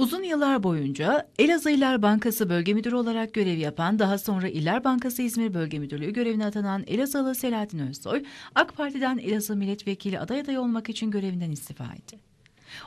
Uzun yıllar boyunca Elazığ İller Bankası Bölge Müdürü olarak görev yapan, daha sonra İller Bankası İzmir Bölge Müdürlüğü görevine atanan Elazığlı Selahattin Özsoy, AK Parti'den Elazığ Milletvekili aday adayı olmak için görevinden istifa etti.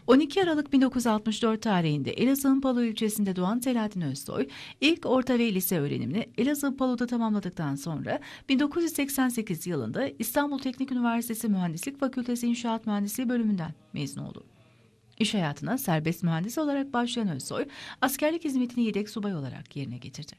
12 Aralık 1964 tarihinde Elazığ'ın Palo ilçesinde doğan Selahattin Özsoy, ilk orta ve lise öğrenimini Elazığ Palo'da tamamladıktan sonra 1988 yılında İstanbul Teknik Üniversitesi Mühendislik Fakültesi İnşaat Mühendisliği bölümünden mezun oldu. İş hayatına serbest mühendis olarak başlayan Özsoy, askerlik hizmetini yedek subay olarak yerine getirdi.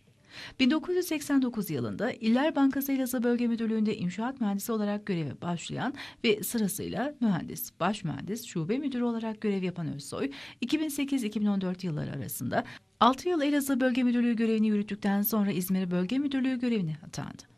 1989 yılında İller Bankası Elazığ Bölge Müdürlüğü'nde inşaat mühendisi olarak göreve başlayan ve sırasıyla mühendis, baş mühendis, şube müdürü olarak görev yapan Özsoy, 2008-2014 yılları arasında 6 yıl Elazığ Bölge Müdürlüğü görevini yürüttükten sonra İzmir Bölge Müdürlüğü görevine atandı.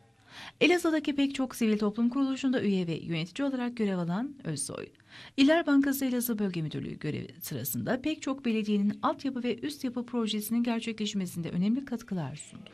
Elazığ'daki pek çok sivil toplum kuruluşunda üye ve yönetici olarak görev alan Özsoy, İller Bankası Elazığ Bölge Müdürlüğü görevi sırasında pek çok belediyenin altyapı ve üst yapı projesinin gerçekleşmesinde önemli katkılar sundu.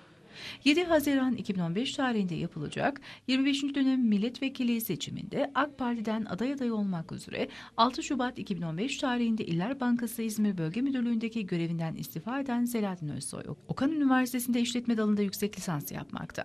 7 Haziran 2015 tarihinde yapılacak 25. dönem milletvekili seçiminde AK Parti'den aday adayı olmak üzere 6 Şubat 2015 tarihinde İller Bankası İzmir Bölge Müdürlüğü'ndeki görevinden istifa eden Selahattin Özsoy, Okan Üniversitesi'nde işletme dalında yüksek lisans yapmakta.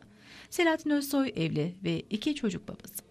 Selahattin Özsoy evli ve iki çocuk babası.